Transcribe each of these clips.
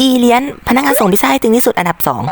อีเลียนพนักงานส่งพิซซ่าให้ถึงที่สุดอันดับสอง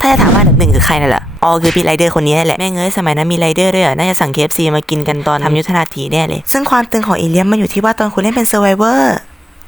ถ้าจะถามว่าอันดับหนึ่งคือใครน่ะเหรออ๋อคือพี่ไรเดอร์คนนี้นั่นแหละแม่งเอ้ยสมัยนั้นมีไรเดอร์ด้วยเหรอน่าจะสั่ง KFC มากินกันตอนทำยุทธนาทีแน่เลย ซึ่งความตึงของอีเลียนมันอยู่ที่ว่าตอนคุณเล่นเป็นเซอร์ไวเวอร์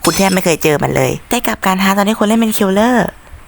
คุณแทบไม่เคยเจอมันเลย แต่กลับการหาตอนที่คุณเล่นเป็นคิลเลอร์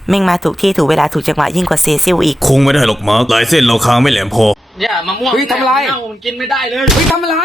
แม่งมาถูกที่ถูกเวลาถูกจังหวะยิ่งกว่าเซซิลอีก คงไม่ได้หรอกมาร์คลายเส้นเราค้างไม่แหลมพอ เนี่ยมะม่วงเฮ้ยทำอะไร เน่ามันกินไม่ได้เลย เฮ้ยทำอะไร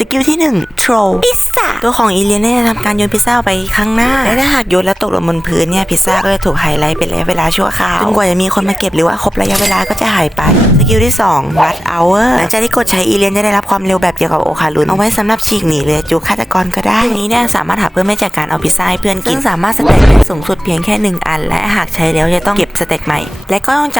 สกิลที่1 troll พิซซ่าตัวของอีเลียนเนี่ยจะทำการโยนพิซซ่าออกไปข้างหน้า และถ้าหากโยนแล้วตกลงบนพื้นเนี่ยพิซซ่าก็จะถูกไฮไลท์เป็นระยะเวลาชั่วคราวจนกว่าจะมีคนมาเก็บหรือว่าครบระยะเวลาก็จะหายไปสกิลที่2 rush hour หลังจากที่กดใช้อีเลียนจะได้รับความเร็วแบบเดียวกับโอคารุนเอาไว้สำหรับฉีกหนีหรือจูฆาตกรก็ได้ทีนี้เนี่ยสามารถหาเพิ่มได้จากการเอาพิซซ่าให้เพื่อนกินซึ่งสามารถสเต็กได้สูงสุดเพียงแค่หนึ่งอัน และหากใช้แล้วจะต้องเก็บสเต็กใหม่ และก็ต้องจ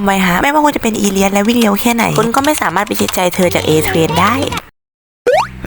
ำไว้ฮะไม่ว่าคุณจะเป็นอีเลียนและวิ่งเร็วแค่ไหนคุณก็ไม่สามารถไปชิดใจเธอจากเอเทรนได้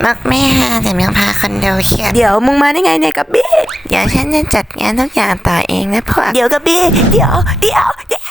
มักไม่หาแต่เมียงพาคนเดียวเครียดเดี๋ยวมึงมาได้ไงเนี่ยกับบี้เดี๋ยวฉันจะจัดงานทุกอย่างต่อเองนะพวกเดี๋ยวกับบี้เดี๋ยวเดี๋ยวเดี๋ยว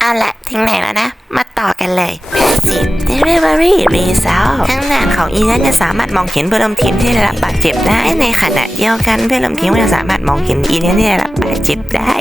เอาละถึงไหนแล้วนะ มาต่อกันเลยแพสซีฟเดลิเวอรี่รีซอลข้างหน้าของอีนั้นจะสามารถมองเห็นเพื่อนร่วมทีมที่ได้รับบาดเจ็บได้และในขณะเดียวกันเพื่อนร่วมทีมก็จะสามารถมองเห็นอีนั้นที่ได้รับบาดเจ็บได้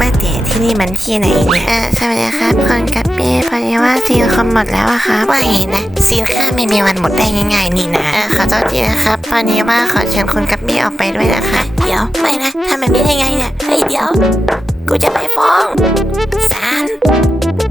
มาเตะที่นี่มันที่ไหนเนี่ยอ่าสวัสดีครับคนกับเป้พอดีว่าซีนคอมหมดแล้วอะครับว่าเห็นนะซีนค่าไม่มีวันหมดได้ง่ายๆนี่นะอ่าขอโทษทีนะครับพอดีว่าขอเชิญคุณกับเป้ออกไปด้วยนะคะ เดี๋ยวไม่นะทำแบบนี้ได้ไงเนี่ยเฮ้ยเดี๋ยว กูจะไปฟ้องศาล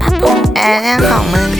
ปับปุงเออเรื่องของมึง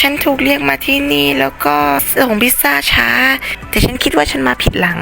ฉันถูกเรียกมาที่นี่แล้วก็ส่งพิซซ่าช้า แต่ฉันคิดว่าฉันมาผิดหลัง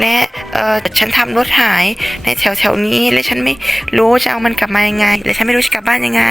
และเออฉันทำรถหายในแถวแถวๆนี้ และฉันไม่รู้จะเอามันกลับมายังไง และฉันไม่รู้จะกลับบ้านยังไง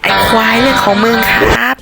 ไอ้ควายเรื่องของมึงครับ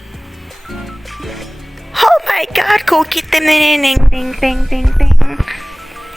Oh my god คูคิดเต็มเลยเน่งเน่งเต็งเต็งเต็ง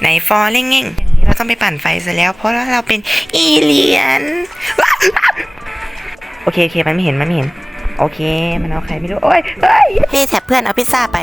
ไหนฟอร์เร่งเง่งอย่างเราต้องไปปั่นไฟซะแล้ว เพราะว่าเราเป็นอีเลียนโอเคโอเคมันไม่เห็นมันไม่เห็น โอเค มันเอาใครไม่รู้ โอ้ยเฮ้ยแถบเพื่อนเอาพิซซ่าไป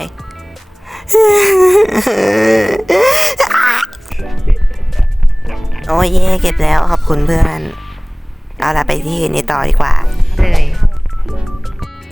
โอ้ยเย่เก็บแล้วขอบคุณเพื่อน เอาละไปที่อื่นนี้ต่อดีกว่า เลย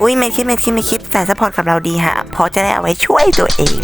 อุ้ยไม่คิดไม่คิดไม่คิดแต่สปอร์ตกับเราดีฮะเพราะจะได้เอาไว้ช่วยตัวเอง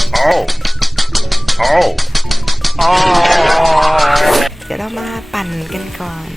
เดี๋ยวเรามาปั่นกันก่อน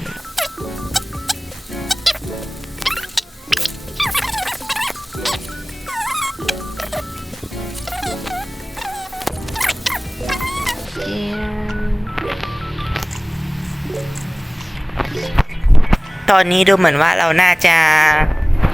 ตอนนี้ดูเหมือนว่าเราน่าจะ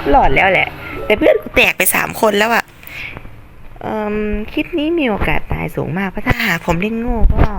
หลอดแล้วแหละ แต่เพื่อนกูแตกไปสามคนแล้วอะเอ่มคลิปนี้มีโอกาสตายสูงมากเพราะถ้าหากผมเล่นโง่ก็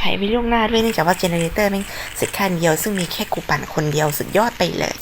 ภัยไปล่วงหน้าด้วยเนื่องจากว่าเจเนเรเตอร์แม่งสุดขั้นเดียวซึ่งมีแค่กูปั่นคนเดียวสุดยอดไปเลย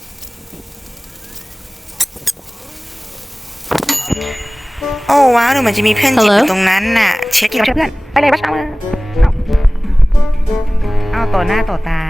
โอ้ว้าวดูเหมือนจะมีเพื่อนจิบอยู่ตรงนั้นน่ะ เช็คกี่เพื่อนไปเลยวัชเอามือเอาเอาต่อหน้าต่อตาโ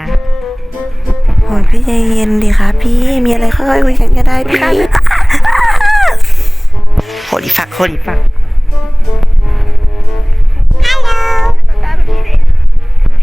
อ้ยพี่ใจเย็นดีครับพี่มีอะไรค่อยๆคุยกันก็ได้พี่โหดีฟักโหดีฟักฮัลโหล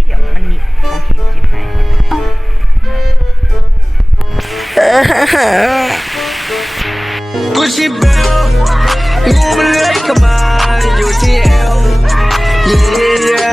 เดี๋ยวมันมีโอเคจิบไหนกุชิเบลงูมันเลื้อยเข้ามาอยู่ที่เอวเย่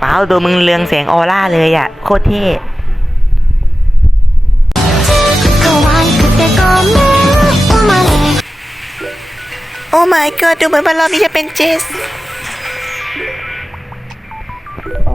เปล่าดูมึงเรืองแสงออร่าเลยอะ โคตรเท่ อ้ my god ดูเหมือนว่ารอบนี้จะเป็นเจสโอ้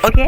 โอเค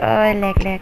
เอ้ยแลกแลก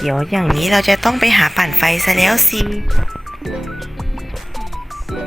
เดี๋ยวอย่างนี้เราจะต้องไปหาปั่นไฟซะแล้วสิ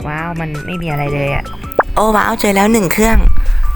ว้าวมันไม่มีอะไรเลยอะโอ้ว้าวเจอแล้วหนึ่งเครื่อง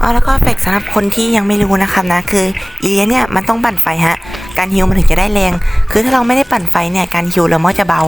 อ๋อแล้วก็เฟกสำหรับคนที่ยังไม่รู้นะครับนะ คืออีเลียนเนี่ยมันต้องปั่นไฟฮะ การฮิวมันถึงจะได้แรง คือถ้าเราไม่ได้ปั่นไฟเนี่ยการฮิวเรามันก็จะเบา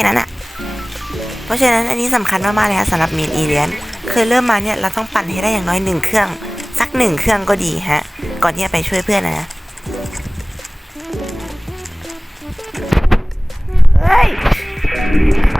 แค่นั้นอะเพราะฉะนั้นอันนี้สำคัญมากๆเลยฮะสำหรับมีนอีเลียนคือเริ่มมาเนี่ยเราต้องปั่นให้ได้อย่างน้อยหนึ่งเครื่อง สักหนึ่งเครื่องก็ดีฮะ ก่อนที่จะไปช่วยเพื่อนนะ เฮ้ย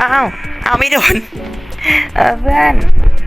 อ้าว เอาไม่โดน เออเพื่อน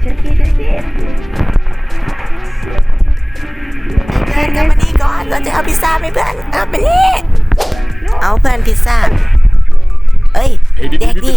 ช่วยพี่ช่วยพี่เพื่อนกลับมานี่ก่อนเราจะเอาพิซซ่าไหมเพื่อนเอาไปนี่ เอาเพื่อนพิซซ่า เอ้ยเด็กดิ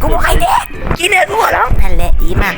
กูบอกให้เด็กกินเนื้อกูแล้วนั่นแหละดีมาก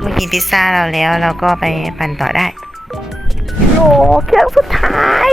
เมื่อกินพิซซ่าเราแล้วเราก็ไปปั่นต่อได้โหเครื่องสุดท้าย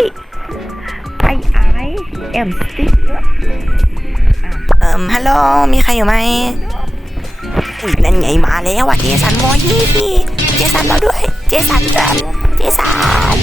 ไปไอเอ็มซิเอ่มฮัลโหลมีใครอยู่ไหมอุ้ยนั่นไงมาแล้วว่ะเจสันโมยี่เจสันเราด้วย เจสันเพื่อนเจสัน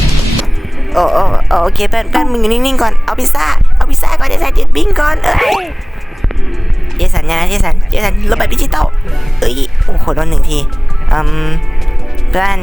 โอ้โอ้โอ้โอเคเพื่อนเพื่อนมึงอยู่นิ่งๆก่อนเอาพิซซ่าเอาพิซซ่าก่อนเจสันหยุดบิ้งก่อนเอ้ย เจสันอย่านะเจสันเจสันลบแบบดิจิตอลเอ้ยโอ้โหโดนหนึ่งทีอืมเพื่อน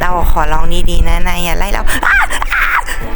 เราขอลองดีๆนะนายอย่าไล่เราอ้าอ้า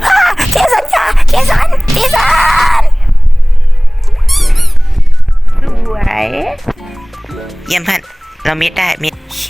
อ้าเจสันอย่าเจสันเจสันสวยเยี่ยมเพื่อนเรามิดได้มิดโอเค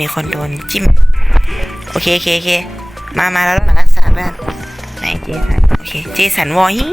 มีคนโดนจิ้มโอเคโอเคโอเคมามาแล้วมารักษาเพื่อนไหนเจสันโอเคเจสันวอฮี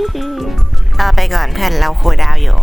เอาไปก่อนเพื่อนเราโคดาวอยู่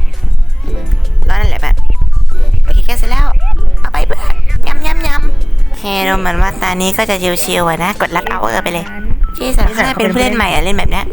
ำแค่ดูเหมือนว่าตานี้ก็จะชิวๆอะนะ กดรัดเอาเออไปเลยเจสันเขาเป็นผู้เล่นใหม่อะเล่นแบบเนี้ย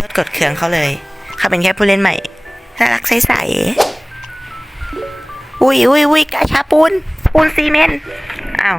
ลดกดเครื่องเขาเลยเขาเป็นแค่ผู้เล่นใหม่น่ารักใสๆอุ้ยอุ้ยอุ้ยกาชาปูนปูนซีเมนต์อ้าว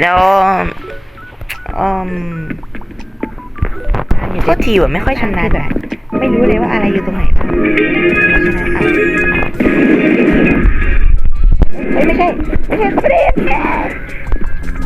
แล้วอืมโทษทีว่าไม่ค่อยชำนาญอะไม่รู้เลยว่าอะไรอยู่ตรงไหนบ้าง เพราะฉะนั้นอะเฮ้ไม่ใช่ไม่ใช่เขาไม่ได้แก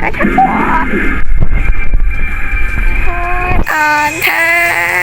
กระชับตัวอ่อนท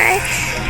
ย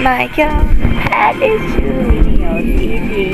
My girl had is Julio City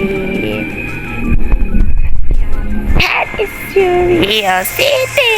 That is Julio City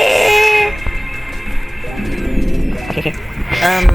โอเคโอเคเอ่ม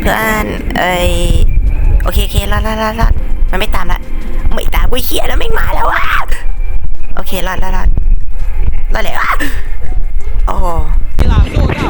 เพื่อนเอ้ยโอเคโอเครอดรอดรอดรอดมันไม่ตามละ รอดรอดรอดรอดเลยอะโอ้โหลาโซดา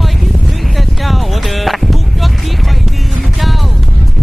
คอยคิดถึงแต่เจ้าเดินทุกยศที่คอยดื่มเจ้า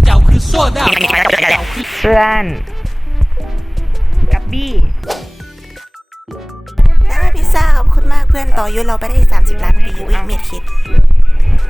เจ้าคือโซดาเจ้าคือเพื่อนกับบี้ได้พิซซ่าขอบคุณมากเพื่อนต่อยุเราไปได้อีก30 ล้านปีวิเมียดคิด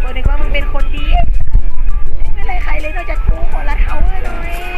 บอกเลยว่ามึงเป็นคนดี ไม่เป็นไรใครเลยนอกจากกูขอละเท้าเลยใคร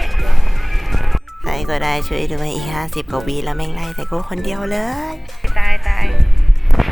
ก็ได้ช่วยด้วยอีกห้าสิบกว่าวีแล้วแม่งไล่แต่กูคนเดียวเลย ตายตาย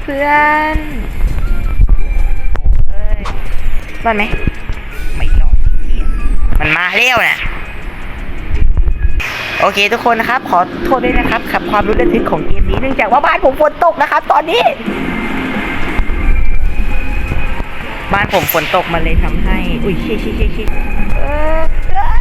เพื่อนรอดไหมไม่รอดมันมาเร็วน่ะ โอเคทุกคนนะครับ ขอโทษด้วยนะครับขับความรู้ระทึกของเกมนี้เนื่องจากว่าบ้านผมฝนตกนะครับ ตอนนี้ บ้านผมฝนตกมันเลยทำให้ อุ้ยชิชิชิชิเออ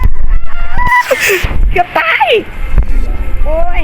เกือบตาย โอ้ย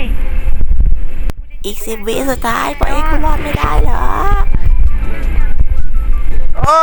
อีกสิบวิสุดท้ายปล่อยให้กูรอดไม่ได้เหรอโอ้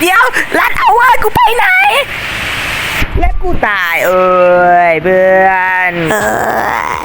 เดี๋ยวรัดเอาว่ากูไปไหน และกูตายเอ้ยเพื่อนเ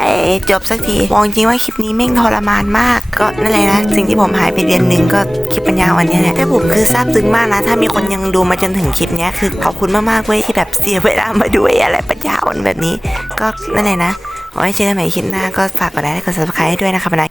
อ้ยจบสักทีมองจริงว่าคลิปนี้แม่งทรมานมาก ก็นั่นแหละนะ สิ่งที่ผมหายไปเดือนหนึ่งก็คลิปปัญญาวันเนี้ยแหละแต่ผมคือซาบซึ้งมากนะ ถ้ามีคนยังดูมาจนถึงคลิปเนี้ยคือขอบคุณมากๆเว้ยที่แบบเสียเวลามาด้วยอะไรปัญญาอ่อนแบบนี้ ก็นั่นแหละนะขอให้เจอกันใหม่คลิปหน้าก็ฝากกดไลค์และกด subscribe ให้ด้วยนะครับนะ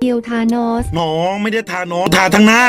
เกียวทานอสน้องไม่ได้ทาน้องทาทั้งหน้า